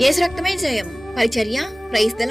యేసు రక్తమే జయం. పరిచర్య ప్రైజ్ ద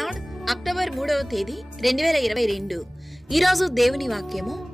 అక్టోబర్ మూడవ తేదీ రెండు వేల ఇరవై రెండు. ఈరోజు దేవుని వాక్యము.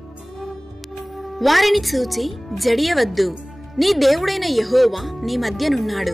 వారిని చూచి జడియవద్దు. నీ దేవుడైన యహోవా నీ మధ్యనున్నాడు.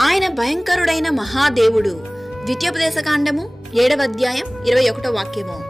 ఆయన భయంకరుడైన మహాదేవుడు. ద్వితీయోపదేశకాండము ఏడవ అధ్యాయం ఇరవై ఒకటో వాక్యము.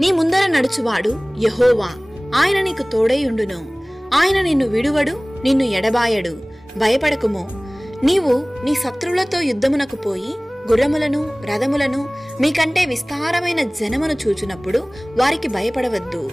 నీ ముందర నడుచువాడు యహోవా. ఆయన నీకు తోడై ఉండును. ఆయన నిన్ను విడువడు నిన్ను ఎడబాయడు. భయపడకుము. నీవు నీ శత్రువులతో యుద్ధమునకు పోయి గుర్రములను రథములను మీకంటే విస్తారమైన జనమును చూచినప్పుడు వారికి భయపడవద్దు.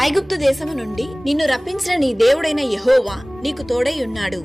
ఐగుప్తు దేశము నుండి నిన్ను రప్పించిన నీ దేవుడైన యహోవా నీకు తోడై ఉన్నాడు.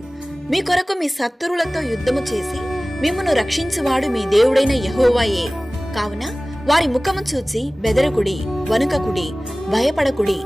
మీ కొరకు మీ శత్రువులతో యుద్ధము చేసి మిమ్మును రక్షించువాడు మీ దేవుడైన యహోవాయే. కావున వారి ముఖము చూచి బెదరకుడి వనుకకుడి భయపడకుడి.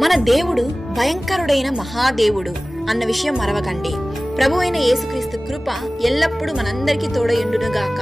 మన దేవుడు భయంకరుడైన మహాదేవుడు అన్న విషయం మరవకండి. ప్రభు అయిన యేసుక్రీస్తు కృప ఎల్లప్పుడూ మనందరికీ తోడయుండునుగాక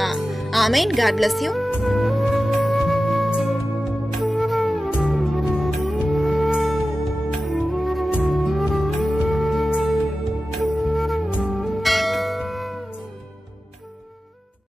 ఆమెన్. God bless you.